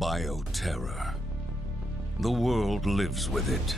Bioterror. The world lives with it.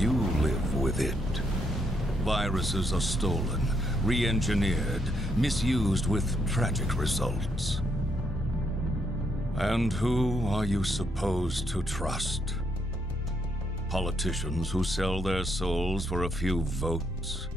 You live with it. Viruses are stolen, re-engineered, misused with tragic results. And who are you supposed to trust? Politicians who sell their souls for a few votes?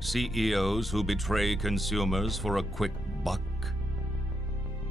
CEOs who betray consumers for a quick buck?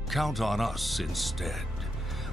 Count on us instead.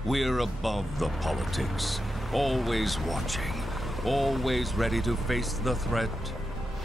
We're above the politics, always watching, always ready to face the threat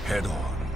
head on.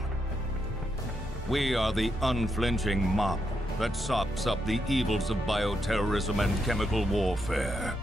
We are the unflinching mop that sops up the evils of bioterrorism and chemical warfare.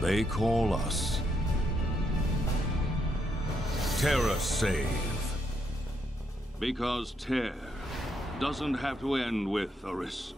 They call us TerraSave. Because tear doesn't have to end with a wrist.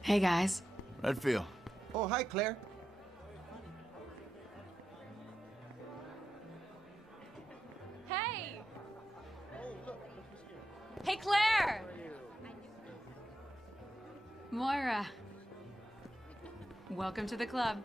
Hey guys. Redfield. Oh, hi, Claire. Hey! Hey, Claire! Moira. Welcome to the club.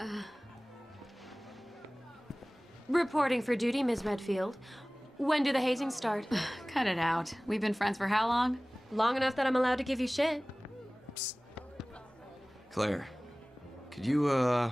Uh, reporting for duty, Ms. Redfield. When do the hazings start? Cut it out. We've been friends for how long? Long enough that I'm allowed to give you shit. Claire, could you, uh...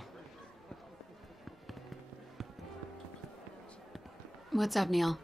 What's up, Neil?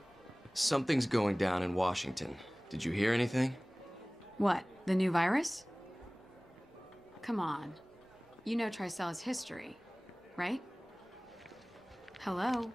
Something's going down in Washington. Did you hear anything? What? The new virus? Come on. You know Tricell's history, right? Hello?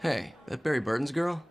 Hey, that Barry Burton's girl?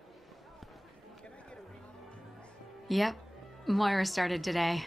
Yep. Moira started today.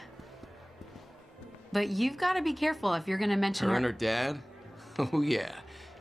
But you've got to be careful if you're going to mention Her her. and her dad? Oh yeah,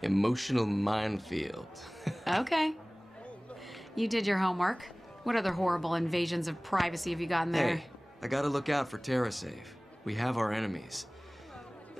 emotional minefield. Okay. You did your homework. What other horrible invasions of privacy have you gotten there? Hey, I gotta look out for TerraSave. We have our enemies.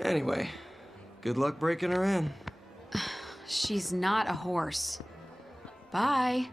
Anyway, good luck breaking her in. She's not a horse. Bye.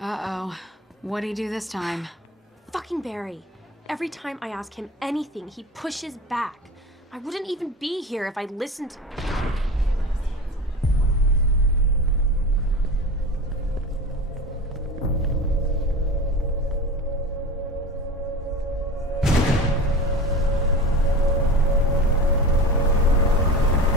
Uh-oh. What'd he do this time? Fucking Barry. Every time I ask him anything, he pushes back. I wouldn't even be here if I listened.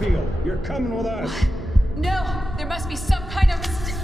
Claire you're coming with us. No! There must be some kind of mistake.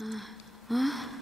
Ah.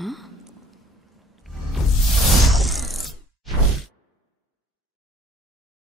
Huh?